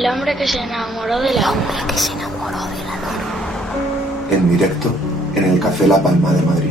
El hombre que se enamoró de la El hombre que se enamoró de la luna. En directo en el Café La Palma de Madrid.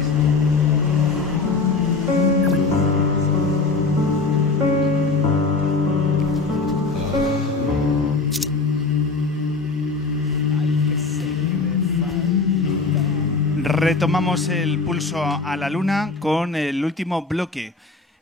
Retomamos el pulso a la luna con el último bloque.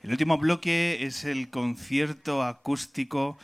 El último bloque es el concierto acústico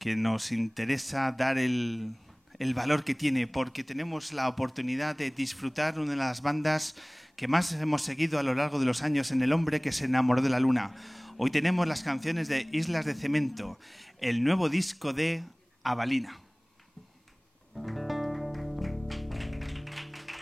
que nos interesa dar el, el valor que tiene, porque tenemos la oportunidad de disfrutar una de las bandas que más hemos seguido a lo largo de los años en El hombre que se enamoró de la luna. Hoy tenemos las canciones de Islas de Cemento, el nuevo disco de Avalina.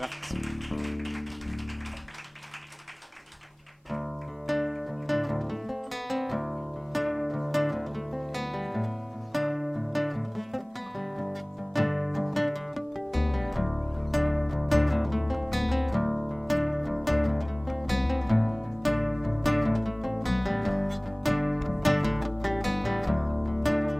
He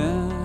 Me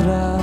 atrás.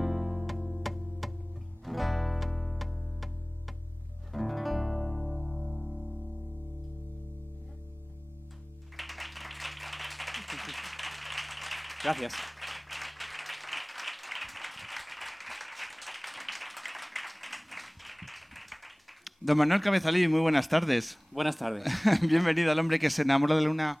Don Manuel Cabezalí, muy buenas tardes. Buenas tardes. Bienvenido al hombre que se enamoró de la luna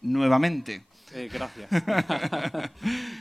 nuevamente. Eh, gracias.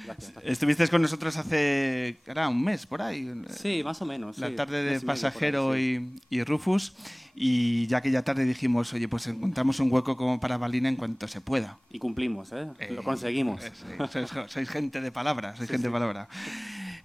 gracias. Estuviste con nosotros hace era un mes por ahí. Sí, más o menos. La sí, tarde de Pasajero por ahí, sí. y, y Rufus. Y ya aquella tarde dijimos, oye, pues encontramos un hueco como para Balina en cuanto se pueda. Y cumplimos, ¿eh? Eh, Lo conseguimos. eh, sois, sois gente de palabra, sois Sí, gente de palabra.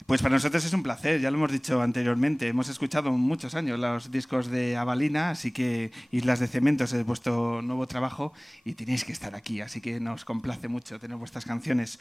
Pues para nosotros es un placer, ya lo hemos dicho anteriormente. Hemos escuchado muchos años los discos de Avalina, así que Islas de Cementos es vuestro nuevo trabajo y tenéis que estar aquí, así que nos complace mucho tener vuestras canciones.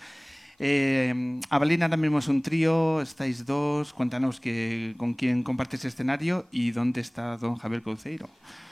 Eh, Avalina ahora mismo es un trío, estáis dos, cuéntanos que, con quién compartes escenario y dónde está don Javier Couceiro.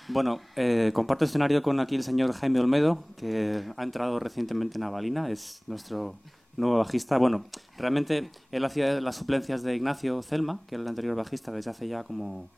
Bueno, eh, comparto escenario con aquí el señor Jaime Olmedo, que ha entrado recientemente en Avalina, es nuestro nuevo bajista. Bueno, realmente él hacía las suplencias de Ignacio Celma, que era el anterior bajista desde hace ya como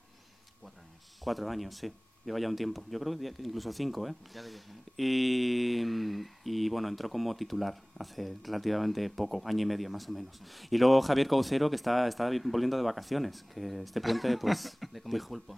Cuatro años. cuatro años, sí. Lleva ya un tiempo. Yo creo que incluso cinco, ¿eh? Ya de diez, ¿no? Y, y, bueno, entró como titular hace relativamente poco, año y medio más o menos. Y luego Javier Caucero, que está, está volviendo de vacaciones, que este puente, pues, De comer pulpo.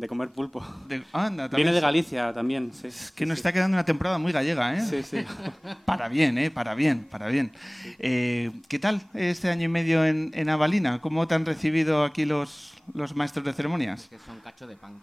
De comer pulpo. De- anda, también Viene de Galicia también, sí. Es que nos está quedando una temporada muy gallega, ¿eh? Sí, sí. Para bien, ¿eh? Para bien, para bien. Eh, ¿Qué tal este año y medio en, en Avalina? ¿Cómo te han recibido aquí los, los maestros de ceremonias? Que son cacho de pan.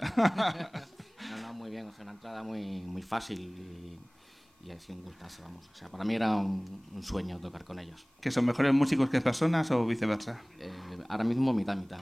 no, no, muy bien. O sea, una entrada muy, muy fácil y, y sido un gustazo, vamos. O sea, para mí era un, un sueño tocar con ellos. ¿Que son mejores músicos que personas o viceversa? Eh, ahora mismo mitad, mitad.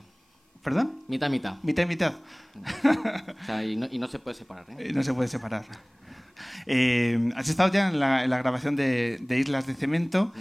¿Perdón? Mitad, mitad. Mitad y mitad. O sea, y no, y no se puede separar, ¿eh? Eh, No se puede separar. Eh, has estado ya en la, en la grabación de, de Islas de Cemento,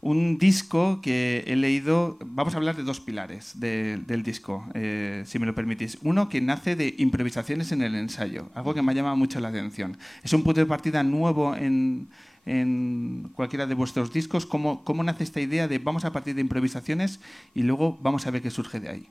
un disco que he leído. Vamos a hablar de dos pilares de- del disco, eh, si me lo permitís. Uno que nace de improvisaciones en el ensayo, algo que me ha llamado mucho la atención. Es un punto de partida nuevo en, en cualquiera de vuestros discos. ¿Cómo, ¿Cómo nace esta idea de vamos a partir de improvisaciones y luego vamos a ver qué surge de ahí?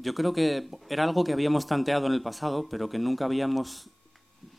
Yo creo que era algo que habíamos tanteado en el pasado, pero que nunca habíamos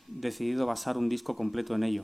decidido basar un disco completo en ello.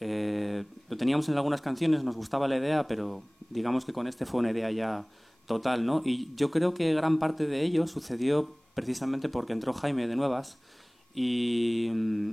Eh, lo teníamos en algunas canciones, nos gustaba la idea, pero digamos que con este fue una idea ya total, ¿no? Y yo creo que gran parte de ello sucedió precisamente porque entró Jaime de nuevas y mm,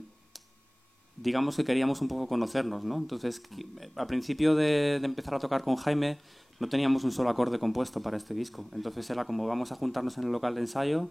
digamos que queríamos un poco conocernos, ¿no? Entonces, qui- al principio de empezar a tocar con Jaime, no teníamos un solo acorde compuesto para este disco. Entonces era como vamos a juntarnos en el local de ensayo,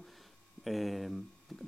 eh,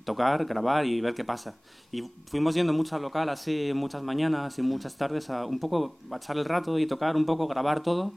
tocar, grabar y ver qué pasa. Y fuimos yendo mucho al local así, muchas mañanas y muchas tardes, a un poco a echar el rato y tocar un poco, grabar todo.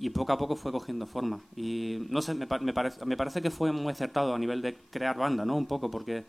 Y poco a poco fue cogiendo forma. Y no sé, me, pa- me parece, me parece que fue muy acertado a nivel de crear banda, ¿no? Un poco, porque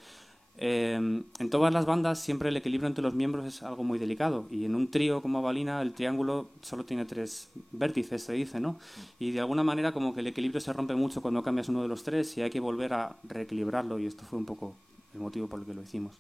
eh, en todas las bandas siempre el equilibrio entre los miembros es algo muy delicado y en un trío como Balina el triángulo solo tiene tres vértices, se dice, ¿no? Y de alguna manera como que el equilibrio se rompe mucho cuando cambias uno de los tres y hay que volver a reequilibrarlo y esto fue un poco el motivo por el que lo hicimos.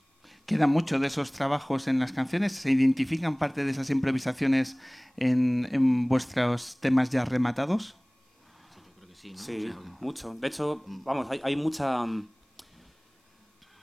Queda mucho de esos trabajos en las canciones. ¿Se identifican parte de esas improvisaciones en, en vuestros temas ya rematados? Sí, yo creo que sí, ¿no? Sí, O sea, mucho. De hecho, vamos, hay, hay mucha mm,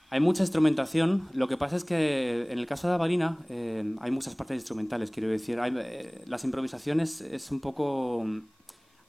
hay mucha instrumentación. Lo que pasa es que en el caso de la balina eh, hay muchas partes instrumentales, quiero decir. Hay, eh, las improvisaciones es un poco...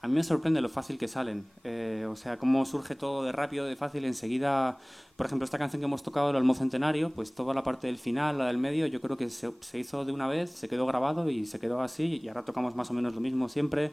A mí me sorprende lo fácil que salen. Eh, o sea, cómo surge todo de rápido, de fácil. Enseguida, por ejemplo, esta canción que hemos tocado, el Olmo Centenario, pues toda la parte del final, la del medio, yo creo que se, se hizo de una vez, se quedó grabado y se quedó así. Y ahora tocamos más o menos lo mismo siempre.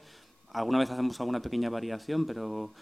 Alguna vez hacemos alguna pequeña variación, pero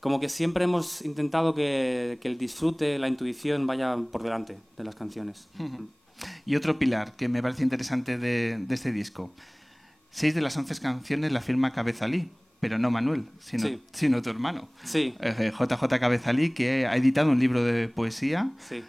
como que siempre hemos intentado que, que el disfrute, la intuición vaya por delante de las canciones. Y otro pilar que me parece interesante de, de este disco. Seis de las once canciones la firma Cabezalí, pero no Manuel, sino, Sí. sino tu hermano. Sí, Eh, JJ Cabezalí, que ha editado un libro de poesía. sí.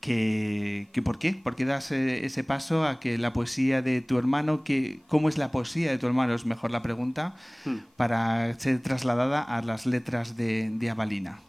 Que, que ¿Por qué? ¿Por qué das eh, ese paso a que la poesía de tu hermano, que, cómo es la poesía de tu hermano, es mejor la pregunta, Hmm. para ser trasladada a las letras de, de Avalina?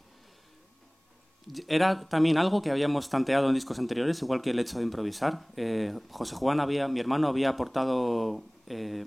Era también algo que habíamos tanteado en discos anteriores, igual que el hecho de improvisar. Eh, José Juan, había, mi hermano, había aportado eh,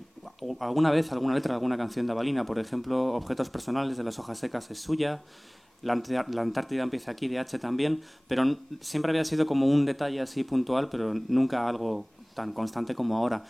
alguna vez alguna letra de alguna canción de Avalina. Por ejemplo, Objetos personales de las hojas secas es suya. La, Ant- la Antártida empieza aquí, de H también. Pero siempre había sido como un detalle así puntual, pero nunca algo tan constante como ahora.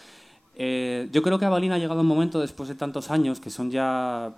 Eh, yo creo que a ha llegado un momento después de tantos años, que son ya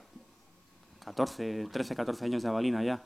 14, 13, 14 años de Avalina ya,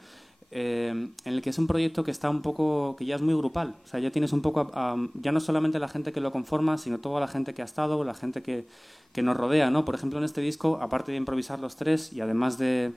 eh, en el que es un proyecto que está un poco, que ya es muy grupal. O sea, ya tienes un poco, a- a- ya no solamente la gente que lo conforma, sino toda la gente que ha estado, la gente que, que nos rodea, ¿no? Por ejemplo, en este disco, aparte de improvisar los tres y además de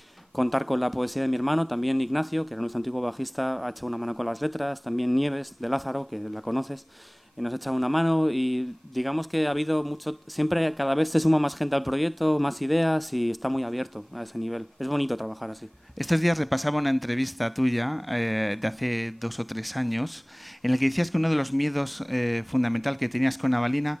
contar con la poesía de mi hermano, también Ignacio, que era nuestro antiguo bajista, ha echado una mano con las letras, también Nieves, de Lázaro, que la conoces, nos ha echado una mano y digamos que ha habido mucho, siempre cada vez se suma más gente al proyecto, más ideas y está muy abierto a ese nivel. Es bonito trabajar así. Estos días repasaba una entrevista tuya eh, de hace dos o tres años en la que decías que uno de los miedos eh, fundamental que tenías con Avalina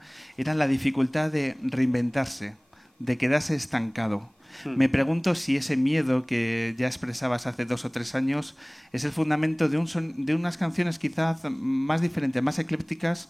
era la dificultad de reinventarse, de quedarse estancado. Me pregunto si ese miedo que ya expresabas hace dos o tres años es el fundamento de, un son- de unas canciones quizás más diferentes, más eclépticas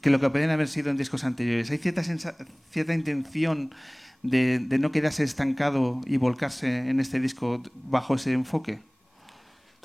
que lo que podrían haber sido en discos anteriores. ¿Hay cierta, intención de, de no quedarse estancado y volcarse en este disco bajo ese enfoque?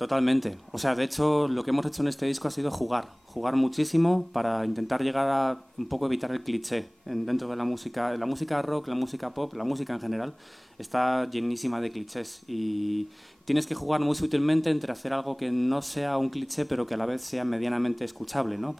Totalmente. O sea, de hecho, lo que hemos hecho en este disco ha sido jugar, jugar muchísimo para intentar llegar a un poco evitar el cliché en- dentro de la música. La música rock, la música pop, la música en general está llenísima de clichés y tienes que jugar muy sutilmente entre hacer algo que no sea un cliché, pero que a la vez sea medianamente escuchable, ¿no?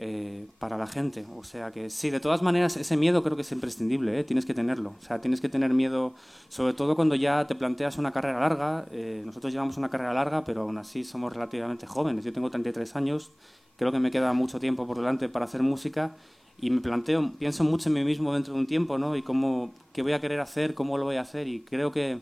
Eh, para la gente. O sea que sí, de todas maneras, ese miedo creo que es imprescindible, ¿eh? tienes que tenerlo. O sea, tienes que tener miedo, sobre todo cuando ya te planteas una carrera larga. Eh, nosotros llevamos una carrera larga, pero aún así somos relativamente jóvenes. Yo tengo 33 años, creo que me queda mucho tiempo por delante para hacer música y me planteo, pienso mucho en mí mismo dentro de un tiempo, ¿no? Y cómo, qué voy a querer hacer, cómo lo voy a hacer y creo que...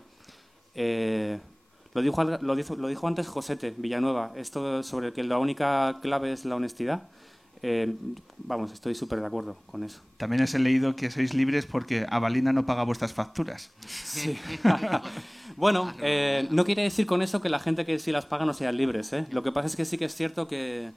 eh, lo dijo, lo, dijo, lo dijo antes Josete Villanueva, esto sobre que la única clave es la honestidad. Eh, vamos, estoy súper de acuerdo con eso. También os he leído que sois libres porque Avalina no paga vuestras facturas. Sí. bueno, eh, no quiere decir con eso que la gente que sí las paga no sean libres. ¿eh? Lo que pasa es que sí que es cierto que,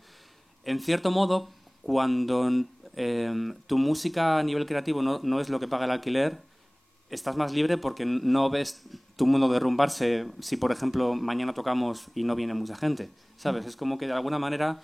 en cierto modo, cuando eh, tu música a nivel creativo no, no es lo que paga el alquiler, estás más libre porque no ves tu mundo derrumbarse si, por ejemplo, mañana tocamos y no viene mucha gente. ¿Sabes? Es como que de alguna manera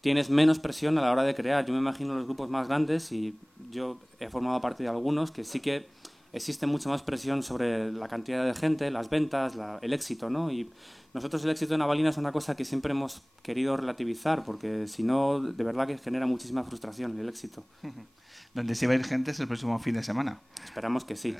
tienes menos presión a la hora de crear. Yo me imagino los grupos más grandes y yo he formado parte de algunos que sí que existe mucho más presión sobre la cantidad de gente, las ventas, la- el éxito, ¿no? Y nosotros el éxito en Avalina es una cosa que siempre hemos querido relativizar porque si no, de verdad que genera muchísima frustración el éxito. Donde se va a ir gente es el próximo fin de semana. Esperamos que sí.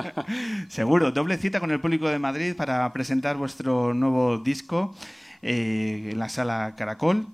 Seguro, doble cita con el público de Madrid para presentar vuestro nuevo disco eh, en la sala Caracol,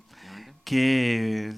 que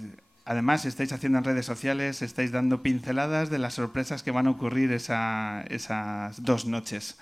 además estáis haciendo en redes sociales, estáis dando pinceladas de las sorpresas que van a ocurrir esa- esas dos noches.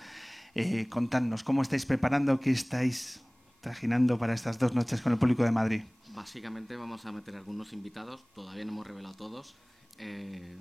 Eh, contadnos, ¿cómo estáis preparando? ¿Qué estáis trajinando para estas dos noches con el público de Madrid? Básicamente vamos a meter algunos invitados, todavía no hemos revelado todos. eh,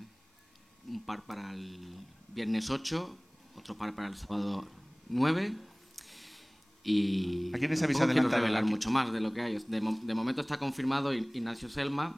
un par para el viernes 8, otro par para el sábado 9. Y ¿A quién habéis tampoco quiero revelar aquí? mucho más de lo que hay. De, de momento está confirmado Ignacio Selma,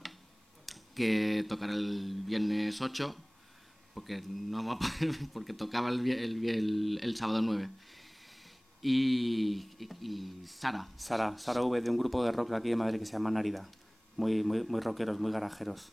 que tocará el viernes 8, porque, no va a poder- porque tocaba el, el, el- el sábado 9. Y, y, y Sara, Sara, Sara V de un grupo de rock de aquí de Madrid que se llama Narida. Muy, muy, muy rockeros, muy garajeros.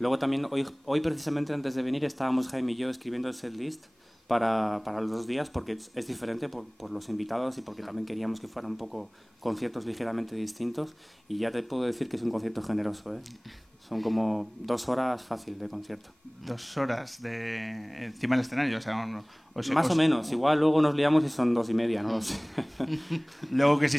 Luego también, hoy, hoy precisamente antes de venir estábamos Jaime y yo escribiendo el setlist para, para los dos días porque es, es diferente por, por los invitados y porque también queríamos que fueran un poco conciertos ligeramente distintos y ya te puedo decir que es un concierto generoso. ¿eh? Son como dos horas fácil de concierto. Dos horas de encima del escenario, o sea, os- Más os- o menos, igual luego nos liamos y son dos y media, no lo sé. Luego que si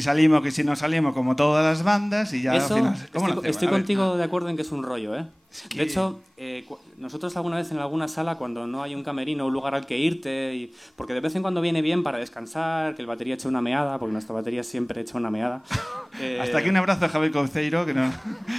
salimos, que si no salimos, como todas las bandas, y ya Eso, al final. ¿Cómo estoy, estoy contigo de acuerdo en que es un rollo, ¿eh? Que- De hecho, eh, nosotros alguna vez en alguna sala, cuando no hay un camerino, un lugar al que irte, y- porque de vez en cuando viene bien para descansar, que el batería eche una meada, porque nuestra batería siempre echa una meada. Eh, Hasta aquí un abrazo a Javier Conceiro, que no.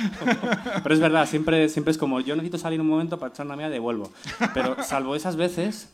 Pero es verdad, siempre, siempre es como, yo necesito salir un momento para echar una meada y devuelvo. Pero salvo esas veces,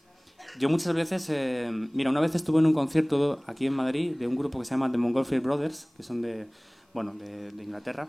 yo muchas veces, eh, mira, una vez estuve en un concierto aquí en Madrid de un grupo que se llama The Montgolfier Brothers, que son de, bueno, de, de Inglaterra.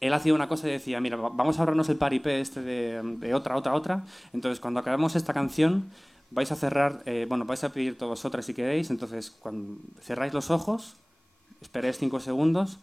Él hacía una cosa y decía, mira, va- vamos a ahorrarnos el paripé este de, de otra, otra, otra. Entonces, cuando acabemos esta canción, vais a cerrar, eh, bueno, vais a pedir todos otras si queréis. Entonces, cuando cerráis los ojos, esperéis cinco segundos,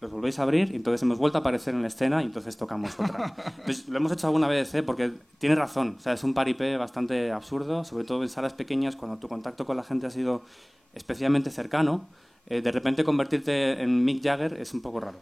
los volvéis a abrir y entonces hemos vuelto a aparecer en la escena y entonces tocamos otra. Entonces, lo hemos hecho alguna vez, ¿eh? porque tiene razón, o sea, es un paripé bastante absurdo, sobre todo en salas pequeñas cuando tu contacto con la gente ha sido especialmente cercano. Eh, de repente convertirte en Mick Jagger es un poco raro.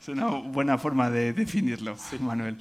Es una buena forma de definirlo, Manuel.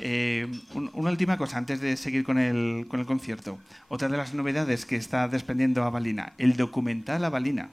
Eh, un- una última cosa antes de seguir con el, con el concierto. Otra de las novedades que está desprendiendo Avalina, el documental Avalina.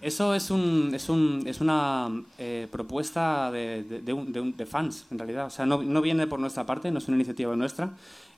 Eso es, un, es, un, es una eh, propuesta de, de- de un- de un- de fans, en realidad. O sea, no, no viene por nuestra parte, no es una iniciativa nuestra.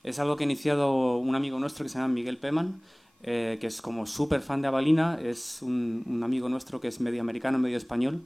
Es algo que ha iniciado un amigo nuestro que se llama Miguel Peman, eh, que es como súper fan de Avalina. Es un, un amigo nuestro que es medio americano, medio español.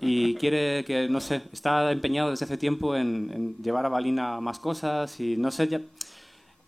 Y quiere que, no sé, está empeñado desde hace tiempo en, en llevar a Avalina a más cosas. Y no sé, ya,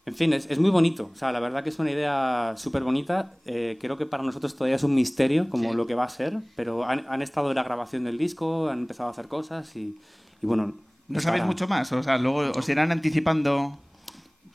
en fin, es, es muy bonito. O sea, la verdad que es una idea súper bonita. Eh, creo que para nosotros todavía es un misterio como Sí. lo que va a ser, pero han, han estado en la grabación del disco, han empezado a hacer cosas y, y bueno... ¿No sabéis mucho más? O sea, luego os irán anticipando.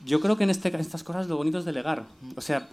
Yo creo que en este, estas cosas lo bonito es delegar. O sea,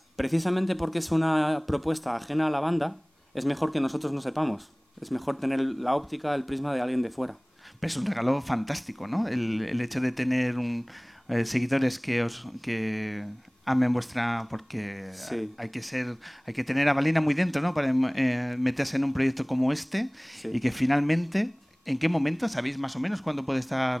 precisamente porque es una propuesta ajena a la banda, es mejor que nosotros no sepamos. Es mejor tener la óptica, el prisma de alguien de fuera. Pero es un regalo fantástico, ¿no? El, el hecho de tener un, eh, seguidores que os que amen vuestra porque Sí. hay que ser hay que tener a Valina muy dentro, ¿no? Para eh, meterse en un proyecto como este Sí. y que finalmente ¿En qué momento sabéis más o menos cuándo puede estar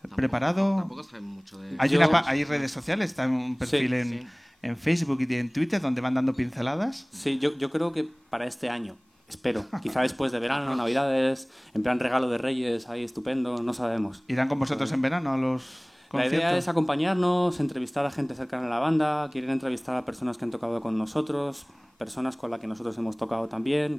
Tampoco- preparado? Tampoco sabemos mucho de... Hay, una hay redes sociales, está un perfil en, sí. en Facebook y en Twitter donde van dando pinceladas. Sí, yo, yo creo que para este año. Espero. Quizá después de verano, Navidades, en plan regalo de Reyes, ahí estupendo, no sabemos. ¿Irán con vosotros en verano a los La idea es acompañarnos, entrevistar a gente cercana a la banda, quieren entrevistar a personas que han tocado con nosotros, personas con las que nosotros hemos tocado también,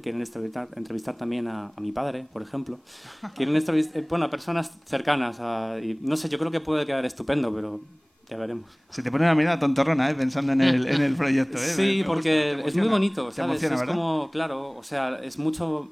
quieren entrevistar, entrevistar también a, a mi padre, por ejemplo. Quieren entrevistar, bueno, a personas cercanas. a- y no sé, yo creo que puede quedar estupendo, pero ya veremos. Se te pone una mirada tontorrona, ¿eh? pensando en el, en el proyecto. ¿eh? Me- Sí, me gusta, porque es muy bonito, ¿sabes? emociona, es ¿verdad? como, claro, o sea, es mucho...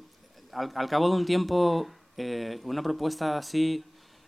Al, al cabo de un tiempo, eh, una propuesta así,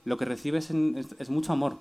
lo que recibes en- es, es mucho amor.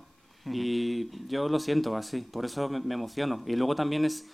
Y yo lo siento así, por eso me, me emociono. Y luego también es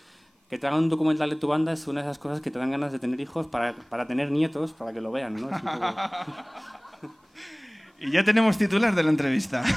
que te hagan un documental de tu banda es una de esas cosas que te dan ganas de tener hijos para, para tener nietos, para que lo vean, ¿no? Es un poco- Y ya tenemos titular de la entrevista.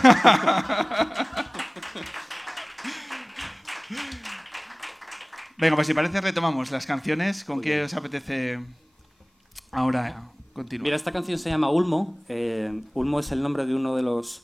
Venga, pues si parece retomamos las canciones. ¿Con qué os apetece ahora continuar? Mira, esta canción se llama Ulmo. Eh, Ulmo es el nombre de uno de los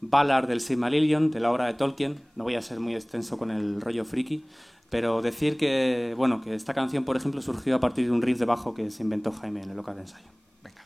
Valar del Silmarillion, de la obra de Tolkien. No voy a ser muy extenso con el rollo friki, pero decir que, bueno, que esta canción, por ejemplo, surgió a partir de un riff de bajo que se inventó Jaime en el local de ensayo. Venga.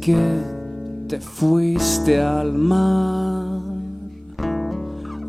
Que te fuiste al mar.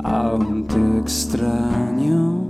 Aún te extraño.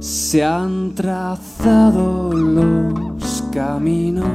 Se han trazado los caminos.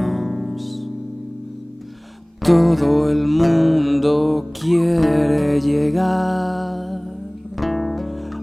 Todo el mundo quiere llegar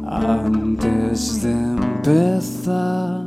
antes de empezar.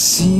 Te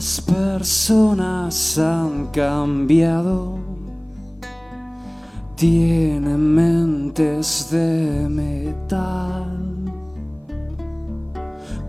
Las personas han cambiado, tienen mentes de metal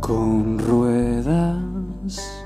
con ruedas.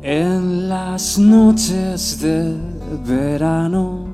En las noches de verano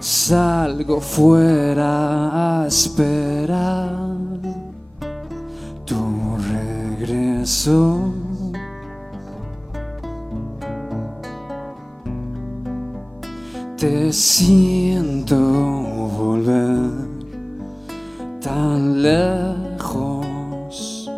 salgo fuera a esperar Te siento volver tan lejos,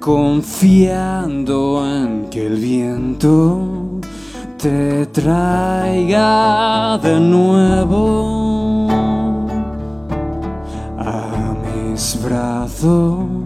confiando en que el viento te traiga de nuevo a mis brazos.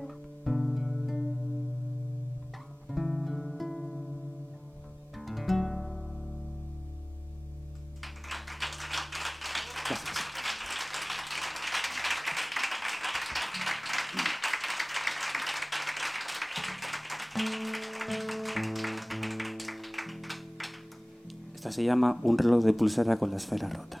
Se llama Un reloj de pulsera con la esfera rota.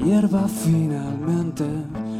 Hierba finalmente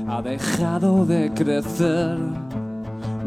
ha dejado de crecer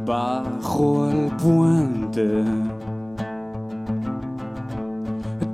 bajo el puente.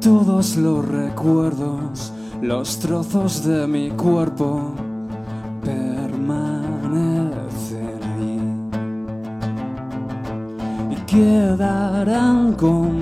Todos los recuerdos, los trozos de mi cuerpo permanecen ahí y quedarán conmigo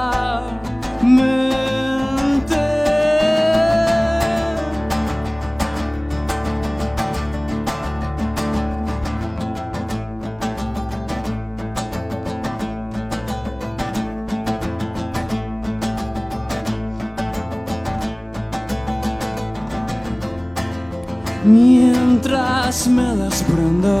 Mientras me desprendo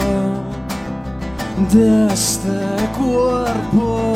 de este cuerpo,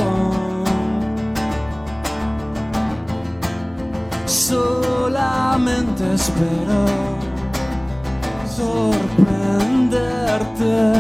solamente espero sorprenderte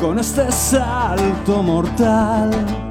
con este salto mortal.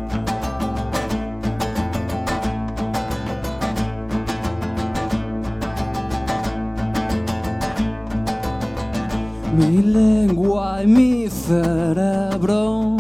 Mi lengua y mi cerebro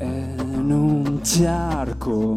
en un charco.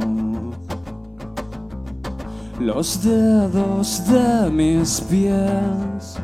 Los dedos de mis pies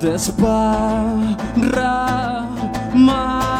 desparramados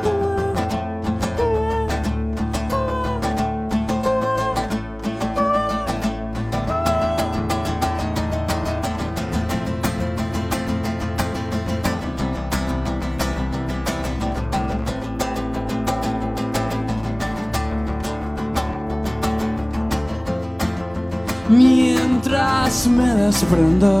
me desprendo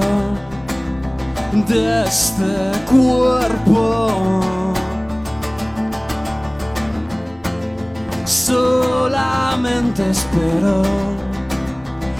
de este cuerpo. Solamente espero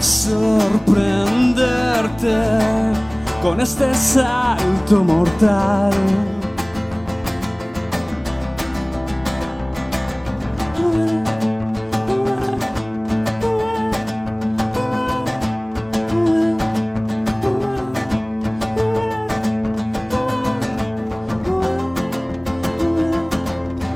sorprenderte con este salto mortal.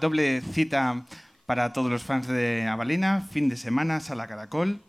Doble cita para todos los fans de Avalina, fin de semana, Sala Caracol.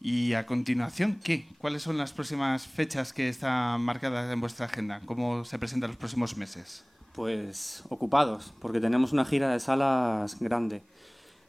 Y a continuación, ¿qué? ¿Cuáles son las próximas fechas que están marcadas en vuestra agenda? ¿Cómo se presentan los próximos meses? Pues ocupados, porque tenemos una gira de salas grande.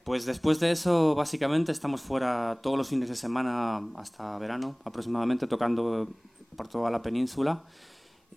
Pues después de eso, básicamente, estamos fuera todos los fines de semana hasta verano, aproximadamente, tocando por toda la península.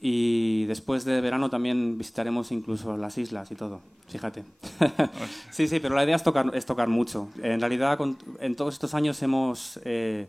Y después de verano también visitaremos incluso las islas y todo, fíjate. sí, sí, pero la idea es tocar, es tocar mucho. En realidad, con- en todos estos años hemos eh,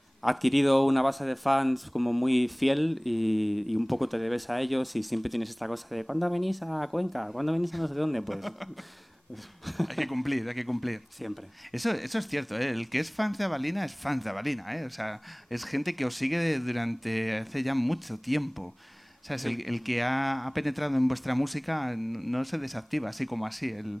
adquirido una base de fans como muy fiel y, y un poco te debes a ellos y siempre tienes esta cosa de ¿cuándo venís a Cuenca? ¿Cuándo venís a no sé dónde? Pues Hay que cumplir, hay que cumplir. siempre. Eso, eso es cierto, ¿eh? el que es fan de Avalina es fan de Avalina, ¿eh? o sea, es gente que os sigue durante hace ya mucho tiempo. ¿Sabes? El, el que ha, ha penetrado en vuestra música no, se desactiva así como así, el,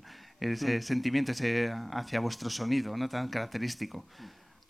ese sentimiento ese hacia vuestro sonido ¿no? tan característico.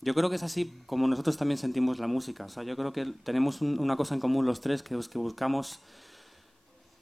Yo creo que es así como nosotros también sentimos la música. O sea, yo creo que tenemos un- una cosa en común los tres, que es que buscamos,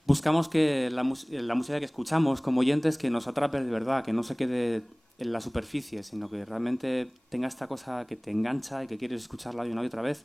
buscamos que la, la música que escuchamos como oyentes que nos atrape de verdad, que no se quede en la superficie, sino que realmente tenga esta cosa que te engancha y que quieres escucharla de una y otra vez.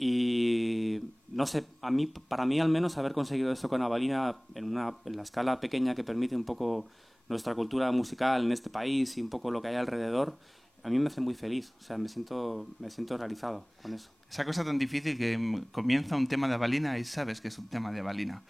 Y no sé, a mí, para mí al menos haber conseguido esto con Avalina en, una, en la escala pequeña que permite un poco nuestra cultura musical en este país y un poco lo que hay alrededor, a mí me hace muy feliz. O sea, me siento, me siento realizado con eso. Esa cosa tan difícil que comienza un tema de Avalina y sabes que es un tema de Avalina.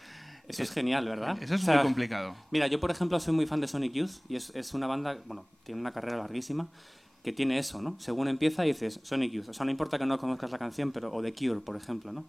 Eso es genial, ¿verdad? Eso es O sea, muy complicado. Mira, yo por ejemplo soy muy fan de Sonic Youth y es, es una banda, bueno, tiene una carrera larguísima que tiene eso, ¿no? Según empieza dices Sonic Youth, o sea, no importa que no conozcas la canción, pero o The Cure, por ejemplo, ¿no?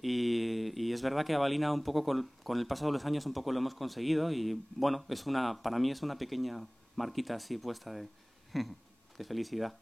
Y, y es verdad que Avalina un poco con, con el paso de los años un poco lo hemos conseguido y bueno, es una, para mí es una pequeña marquita así puesta de, de felicidad.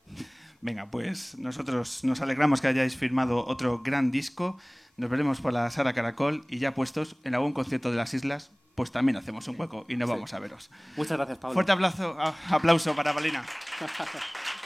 Venga, pues nosotros nos alegramos que hayáis firmado otro gran disco. Nos veremos por la Sara Caracol y ya puestos en algún concierto de las islas, pues también hacemos un hueco y no vamos a veros. Muchas gracias, Pablo. Fuerte aplauso, aplauso para Valina.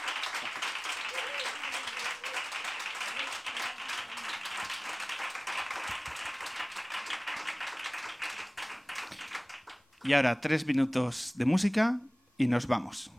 Y ahora tres minutos de música y nos vamos.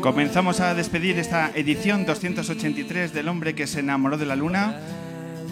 Comenzamos a despedir esta edición 283 del hombre que se enamoró de la luna.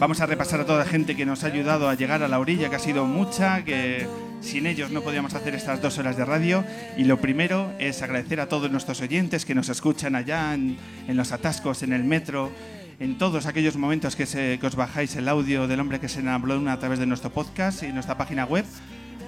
Vamos a repasar a toda la gente que nos ha ayudado a llegar a la orilla, que ha sido mucha, que sin ellos no podíamos hacer estas dos horas de radio. Y lo primero es agradecer a todos nuestros oyentes que nos escuchan allá en, en los atascos, en el metro, en todos aquellos momentos que, se- que os bajáis el audio del hombre que se enamoró a través de nuestro podcast y nuestra página web.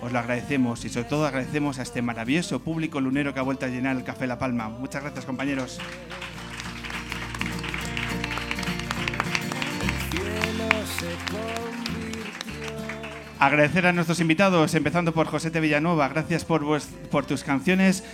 Os lo agradecemos y sobre todo agradecemos a este maravilloso público lunero que ha vuelto a llenar el Café La Palma. Muchas gracias compañeros. Agradecer a nuestros invitados, empezando por José T. Villanueva. Gracias por, vues- por tus canciones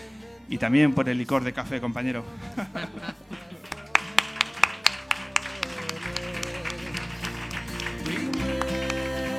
y también por el licor de café, compañero.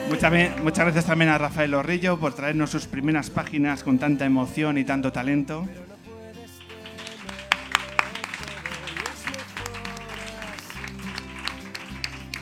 Muchas, muchas gracias también a Rafael Orrillo por traernos sus primeras páginas con tanta emoción y tanto talento.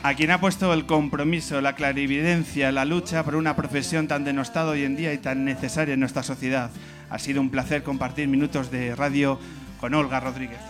A quien ha puesto el compromiso, la clarividencia, la lucha por una profesión tan denostada hoy en día y tan necesaria en nuestra sociedad. Ha sido un placer compartir minutos de radio con Olga Rodríguez.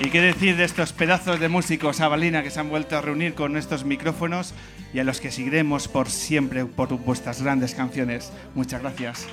¿Y qué decir de estos pedazos de músicos abalina que se han vuelto a reunir con estos micrófonos y a los que seguiremos por siempre por vuestras grandes canciones? Muchas gracias.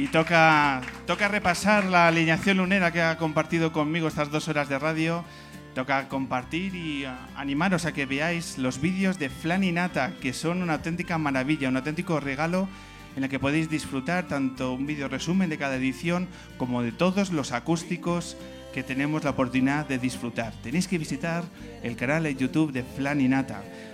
Y toca, toca repasar la alineación lunera que ha compartido conmigo estas dos horas de radio. Toca compartir y ah, animaros a que veáis los vídeos de Flan y Nata, que son una auténtica maravilla, un auténtico regalo en el que podéis disfrutar tanto un vídeo resumen de cada edición como de todos los acústicos que tenemos la oportunidad de disfrutar. Tenéis que visitar el canal de YouTube de Flan y Nata.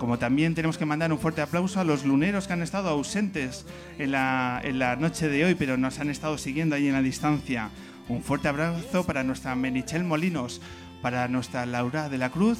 Como también tenemos que mandar un fuerte aplauso a los luneros que han estado ausentes en la, en la noche de hoy, pero nos han estado siguiendo ahí en la distancia. Un fuerte abrazo para nuestra Menichel Molinos, para nuestra Laura de la Cruz,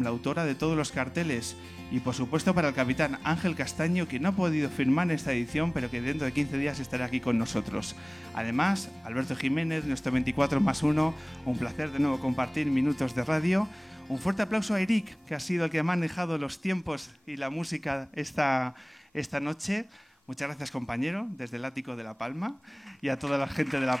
la autora de todos los carteles, y por supuesto para el capitán Ángel Castaño, que no ha podido firmar esta edición, pero que dentro de 15 días estará aquí con nosotros. Además, Alberto Jiménez, nuestro 24 más 1, un placer de nuevo compartir minutos de radio. Un fuerte aplauso a Eric, que ha sido el que ha manejado los tiempos y la música esta, esta noche. Muchas gracias, compañero, desde el ático de La Palma y a toda la gente de La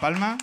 Palma.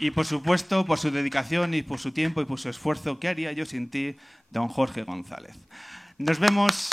Y por supuesto, por su dedicación y por su tiempo y por su esfuerzo, ¿qué haría yo sin ti, don Jorge González? Nos vemos.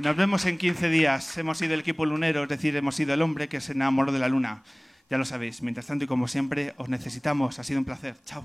Nos vemos en 15 días. Hemos sido el equipo lunero, es decir, hemos sido el hombre que se enamoró de la luna. Ya lo sabéis. Mientras tanto y como siempre, os necesitamos. Ha sido un placer. Chao.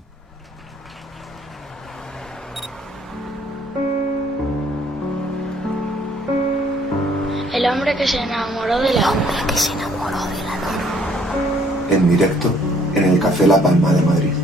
El hombre que se enamoró de la El hombre que se enamoró de la luna. En directo en el Café La Palma de Madrid.